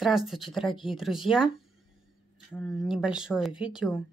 Здравствуйте, дорогие друзья! Небольшое видео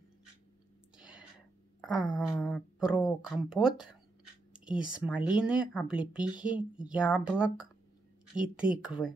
а, про компот из малины, облепихи, яблок и тыквы.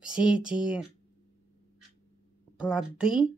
Все эти плоды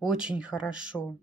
очень хорошо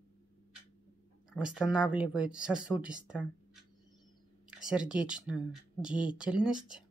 восстанавливают сосудисто-сердечную деятельность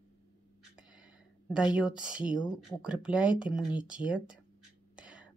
дает сил, укрепляет иммунитет,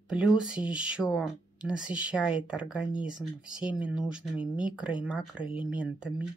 плюс еще насыщает организм всеми нужными микро- и макроэлементами,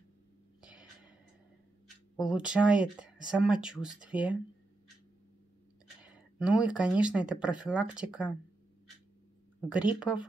улучшает самочувствие. Ну и, конечно, это профилактика гриппов,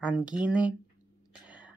ангины,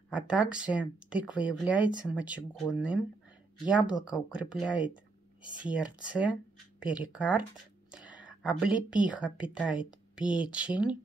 а также тыква является мочегонным, яблоко укрепляет сердце, перикард. Облепиха питает печень.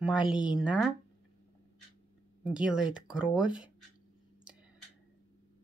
Малина делает кровь.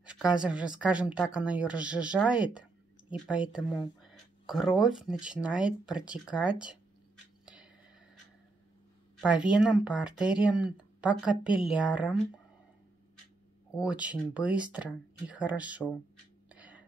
Скажем, же, скажем так, она ее разжижает, и поэтому кровь начинает протекать по венам, по артериям, по капиллярам очень быстро и хорошо.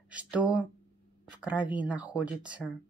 Что в крови находится.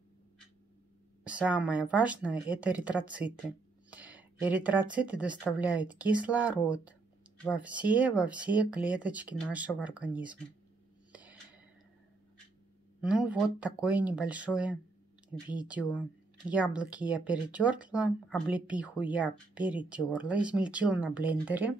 Самое важное – это эритроциты. Эритроциты доставляют кислород во все, во все клеточки нашего организма. Ну, вот такое небольшое видео. Яблоки я перетерла, облепиху я перетерла, измельчила на блендере,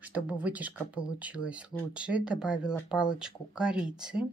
чтобы вытяжка получилась лучше. Добавила палочку корицы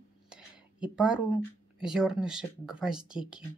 и пару зернышек гвоздики.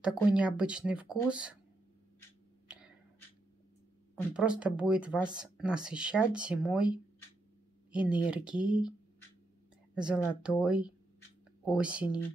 Такой необычный вкус. Он просто будет вас насыщать зимой энергией золотой осени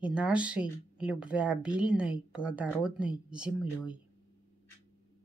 и нашей любвеобильной плодородной землей.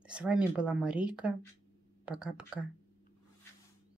С вами была Марийка. Пока-пока.